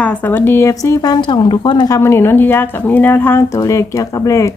ค่ะสวัสดีเอฟซีแฟนช่องทุกคนนะคะมันนี้นนทิยากับมีแนวทางตัวเลขเกี่ยวกับเลข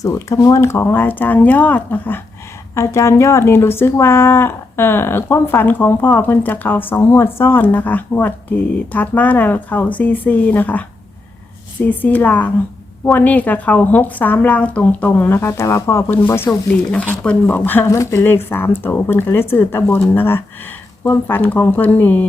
สูตรคำนวณของอาจารย์ยอดนะคะ อาจารย์ยอดนี่รู้สึกว่าเอ่อความฝันของพ่อเพิ่นจะเข้าสองงวดซ้อนนะคะงวดที่ถัดมาน่ะเข้าซีซีนะคะซีซีลางงวดนี้ก็เข้าหกสามลางตรงๆนะคะ แต่ว่าพ่อเพิ่นบ่โชคดีนะคะเพิ่นบอกว่ามันเป็นเลขสามโตวเพิ่นก็เลยซื้อตะบนนะคะความฝันของเพิ่นนี่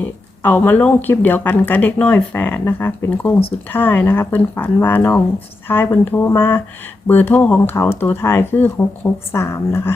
เอามาลงคลิปเดียวกันกับเด็กน้อยแฝดนะคะ เป็นโค้งสุดท้ายนะคะ เพิ่นฝันว่าน้องท้ายเพิ่นโทรมาเบอร์โทรของเขาตัวท้ายคือหกหกสามนะคะ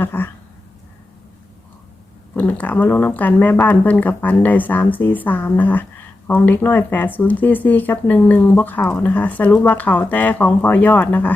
นะคะเพิ่นกะมาลงน้ำกันแม่บ้านเพิ่นกับฝันได้สามสี่สามนะคะ ของเด็กน้อยแปดศูนย์สี่สี่กับหนึ่งหนึ่งบ่เขานะคะ สรุปว่าเขาแต่ของพ่อยอดนะคะ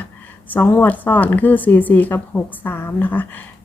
สองงวดซ้อนคือสี่สี่กับหกสามนะคะ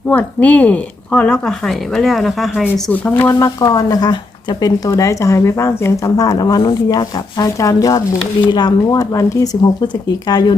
งวดนี้พ่อแล้วก็ให้ไว้แล้วนะคะให้สูตรคำนวณมาก่อนนะคะ จะเป็นตัวใดจะให้ไปบ้างเสียงสัมภาษณ์ระหว่างนุ่นทิยากับอาจารย์ยอดบุรีรัมย์งวดวันที่ 16 พฤศจิกายน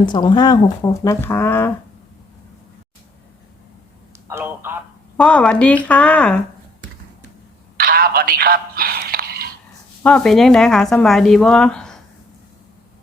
2566 นะคะฮัลโหลครับ พ่อสวัสดีค่ะ ครับสวัสดีครับ พ่อเป็นยังไงคะสำบายดีบ่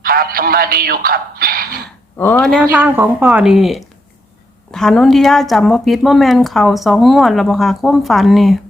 ครับสำบายดีอยู่ครับ โอ้แนวทางของพ่อนี่ฐานนุ่นทิยาจำบ่ผิดบ่แม่นเขาสองงวดแล้วบ่ค่ะความฝันนี่ครับ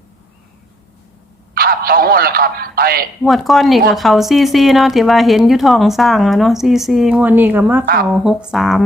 สองงวดแล้วครับไอ้งวดก้อนนี่ก็เขาซีซีเนาะที่ว่าเห็นอยู่ท้องสร้างอะเนาะซีซีงวดนี้ก็มาเขาหกสาม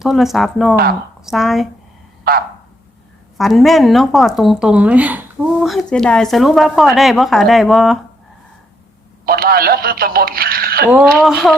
โทรศัพท์น้องซ้ายครับฝันแม่นเนาะพ่อตรงๆเลยโอ้ยเสียดายสรุปว่าพ่อได้บ่ค่ะได้บ่หมดได้แล้วซื้อแตะบนโอ้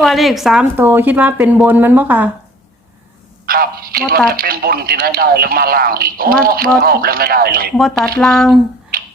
ว่าเลขสามตัวคิดว่าเป็นบนมันบ่ค่ะ ครับคิดบ่ตัว่าดจะเป็นบุญที่ได้ได้แล้วมาล่างอีกโอ้บ่บ่รอบแล้วไม่ได้เลยบ่ตัดล่าง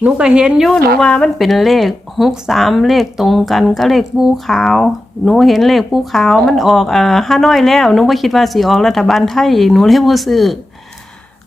หนูก็เห็นอยู่หนูว่ามันเป็นเลขหกสามเลขตรงกันก็เลขปูขาว หนูเห็นเลขปูขาวมันออกอ่าห้าน้อยแล้วหนูบ่คิดว่าสิออกรัฐบาลไทยอีกหนูเลยบ่ซื้อ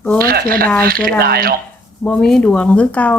โอ้ยเสียดายเสียดายเนาะบ่มีดวงคือเก่า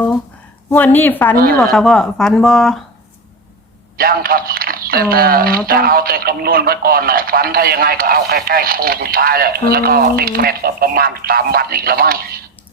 งวดนี้ฝันอยู่บ่คะพ่อฝันบ่ยังครับแต่แต่อ๋อต้จะองเอาแต่คำนวณไว้ก่อนนะฝันถ้ายังไงก็เอาใกล้ๆโค้งสุดท้ายแหละอืมแล้วก็เด็กแมทก็ประมาณสามวันอีกแล้วมั้ง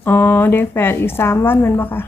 อ๋อเด็กแฝดอีกสามวันแมันบ่คะ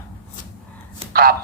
ครับ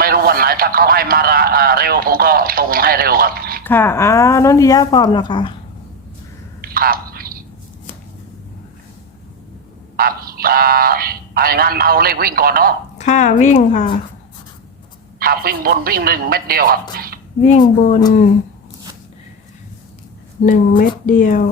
ไม่รู้วันไหนถ้าเขาให้มาระอ่าเร็วผมก็ส่งให้เร็วครับ ค่ะอ่านนทิยาพร้อมแล้วค่ะครับครับอ่าเอาอย่างนั้นเอาเลขวิ่งก่อนเนาะค่ะวิ่งค่ะ ครับวิ่งบนวิ่งหนึ่งเม็ดเดียวครับ วิ่งบนหนึ่งเม็ดเดียว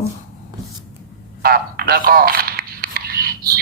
ครับ แล้วก็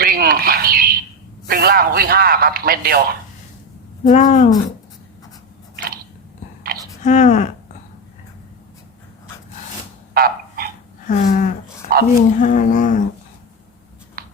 วิ่งวิ่งล่างวิ่งห้าครับ เม็ดเดียว ล่างห้าครับหาวิ่งห้าล่าง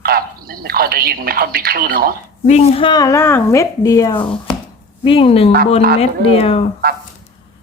ครับไม่ค่อยได้ยินไม่ค่อยมีคลื่นหรอมั้งวิ่งห้าล่างเม็ดเดียว วิ่งหนึ่งครับบนเม็ดเดียว ครับ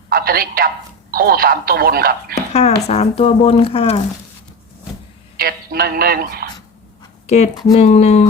เอาทีนี้จับคู่สามตัวบนครับ ค่ะสามตัวบนค่ะเจ็ดหนึ่งหนึ่งเกตหนึ่งหนึ่ง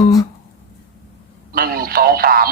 หนึ่งสองสาม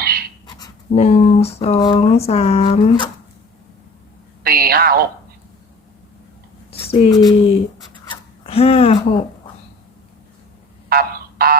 หนึ่งสองสามสี่ห้าหกสี่ห้าหกครับอ่า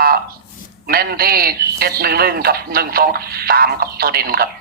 เน้นที่เจ็ดหนึ่งหนึ่งกับหนึ่งสองสามกับตัวดินครับ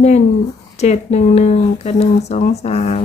เน่นเจ็ดหนึ่งหนึ่งกับหนึ่งสองสาม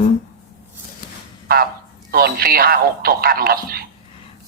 ครับ ส่วนสี่ห้าหกตัวกันครับ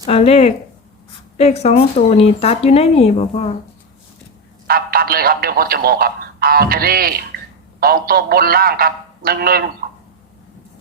อ่าเลข เลขสองตัวนี้ตัดอยู่ในนี่บ่พ่อตั ดตัดเลยครับเดี๋ยวผมจะบอกครับเอาทีนี้สองตัวบนล่างครับหนึ่งหนึ่ง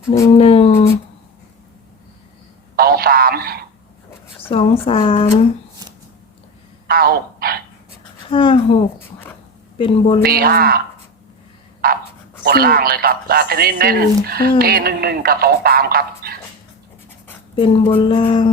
หนึ่งหนึ่งสองสามสองสามห้าหกห้าหกเป็นบนสี่ล่าห้าง ครับบนล่างเลยครับแล้วทีนี้เน้นสี่ห้า ที่หนึ่งหนึ่งกับสองสามครับ เป็นบนล่าง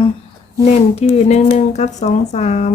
เน้นที่หนึ่งหนึ่งกับสองสาม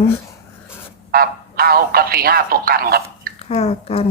ครับ ห้าหกกับสี่ห้าตัวกันครับค่ากัน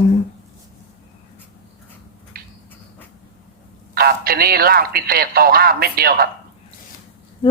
ครับทีนี้ล่างพิเศษต่อห้าเม็ดเดียวครับ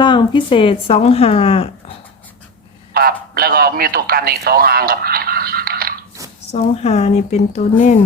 ล่างพิเศษสองหาครับ แล้วก็มีตัวกันอีกสองหางครับสองหานี่เป็นตัวเน้น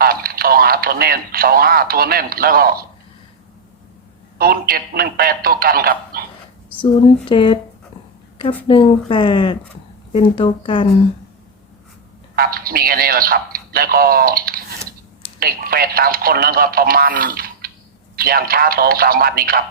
ครับสองหาตัวเน้นสองห้าตัวเน้นแล้วก็ศูนย์เจ็ดหนึ่งแปดตัวกันครับศูนย์เจ็ดกับหนึ่งแปด เป็นตัวกัน ครับมีแค่นี้แหละครับ แล้วก็เด็กแปดสามคนนั้นก็ประมาณอย่างช้าสองสามวันนี้ครับ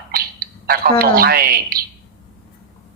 ถ้าเขาส่งให้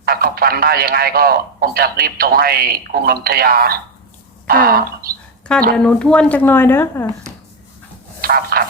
ถ้าเขาฟันได้ยังไงก็ผมจะรีบส่งให้คุณนนทยาค่ะอ่าค่ะเดี๋ยวหนูทวนจักหน่อยเด้อค่ะ ครับครับ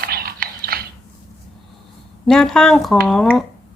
แนวทางของ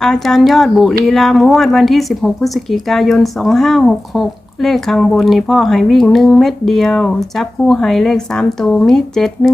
อาจารย์ยอดบุรีรามงวดวันที่ 16 พฤศจิกายน 2566 เลขข้างบนนี่พ่อให้วิ่ง1เม็ดเดียว จับคู่ให้เลข3ตัวมี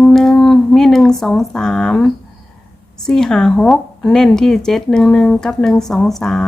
711มี123 456เน้นที่711กับ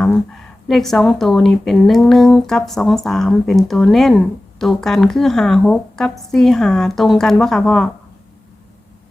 123เลข2ตัวนี่เป็น11กับ23เป็นตัวเน้นตัวกันคือ56กับ45ตรงกันปะคะพ่อ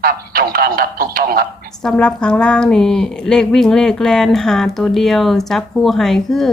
ครับตรงกลางครับถูกต้องครับสำหรับข้างล่างนี่เลขวิ่งเลขแลนหาตัวเดียว จับคู่ให้คือ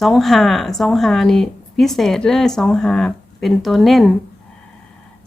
สองหาสองหานี่ พิเศษเลยสองหาเป็นตัวเน้น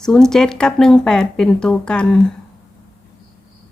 ศูนย์เจ็ดกับหนึ่งแปดเป็นตัวกัน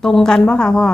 ตรงกันปะคะพ่อ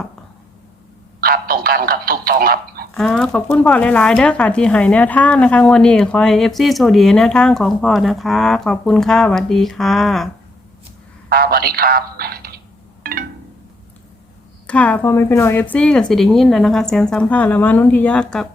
ครับตรงกันครับถูกต้องครับอ่าขอบคุณพ่อหลายๆเด้อค่ะ ที่ให้แนวทางนะคะงวันนี้ขอให้เอฟซีโชคดีในแนวทางของพ่อนะคะ ขอบคุณค่ะสวัสดีค่ะ ครับสวัสดีครับ ค่ะพอไม่เป็นอเอฟซีกับสิไดิยินแล้วนะคะ เสียงสัมภาษณ์ระหว่างนุ่นทิยากับ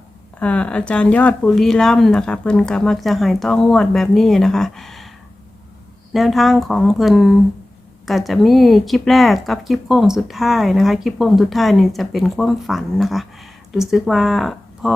อาจารย์ยอดปุรีล่ำนะคะ เพิ่นก็มักจะหายต้องงวดแบบนี้นะคะ แนวทางของเพิ่นก็จะมีคลิปแรกกับคลิปโค้งสุดท้ายนะคะ คลิปโค้งสุดท้ายนี่จะเป็นความฝันนะคะ รู้สึกว่าพ่อ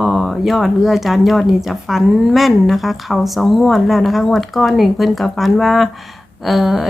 ยอดหรืออาจารย์ยอดนี่จะฝันแม่นนะคะ เขาสองงวดแล้วนะคะ งวดก้อนหนึ่งเพิ่นกับฝันว่าเ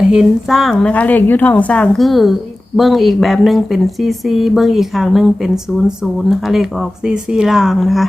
เห็นสร้างนะคะเลขยุทธองสร้างคือ เบิ้งอีกแบบหนึ่งเป็นซีซีเบิ้งอีกข้างหนึ่งเป็นศูนย์ศูนย์นะคะ เลขออกซีซีลางนะคะ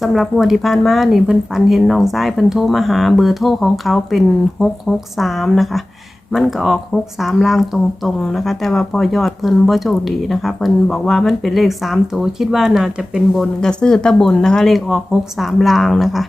สำหรับงวดที่ผ่านมานี่เพิ่นฝันเห็นน้องชายเพิ่นโทรมาหาเบอร์โทรของเขาเป็นหกหกสามนะคะ มันก็ออกหกสามล่างตรงๆนะคะ แต่ว่าพอยอดเพิ่นบ่โชคดีนะคะเพิ่นบอกว่ามันเป็นเลขสามตัวคิดว่าน่าจะเป็นบนกระซื้อตะบนนะคะ เลขออกหกสามล่างนะคะ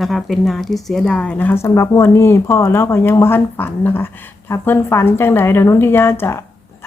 นะคะเป็นนาที่เสียดายนะคะสำหรับงวดนี้พ่อเราก็ยังบ่ทันฝันนะคะ ถ้าเพิ่นฝันจังใดเดี๋ยวนุ่นที่ย่าจะ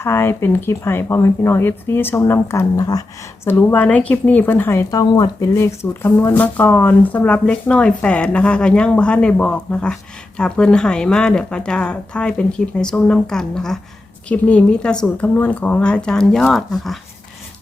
ถ่ายเป็นคลิปให้พ่อแม่พี่น้องเอฟซีชมน้กันนะคะ สรุปว่าในคลิปนี้เพิ่นให้ต้องงวดเป็นเลขสูตรคำนวณมาก่อนสำหรับเล็กน้อยแฝดนะคะก็ยังบ่ทันได้บอกนะคะ ถ้าเพิ่นให้มาเดี๋ยวก็จะถ่ายเป็นคลิปให้ชมน้กันนะคะ คลิปนี้มีแต่สูตรคำนวณของอาจารย์ยอดนะคะ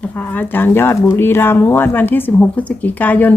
นะคะอาจารย์ยอดบุรีรามงวดวันที่ 16 พฤศจิกายน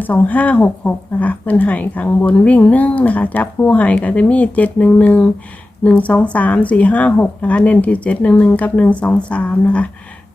2566 นะคะ เพิ่นไห้ขังบนวิ่งนึ่งนะคะ จับผู้ไห้ก็จะมี 711 1 2 3 4 5 6นะคะ เน้นที่711กับ123นะคะ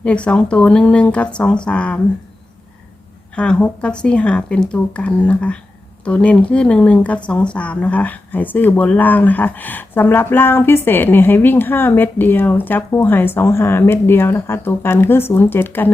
เลข2ตัว11กับ23 56กับ45เป็นตัวกันนะคะ ตัวเน้นคือ11กับ23นะคะให้ซื้อบนล่างนะคะสำหรับล่างพิเศษเนี่ยให้วิ่ง5เม็ดเดียว จับผู้หาย2หาเม็ดเดียวนะคะ ตัวกันคือ07กับ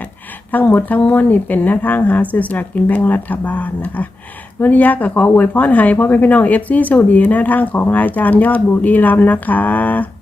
18ทั้งหมดทั้งมวลนี่เป็นแนวทางหาซื้อสลากกินแบ่งรัฐบาลนะคะนุนิยาก็ขออวยพรให้พ่อแม่พี่น้องเอฟซีโชดีแนวทางของอาจารย์ยอดบุรีรัมนะคะ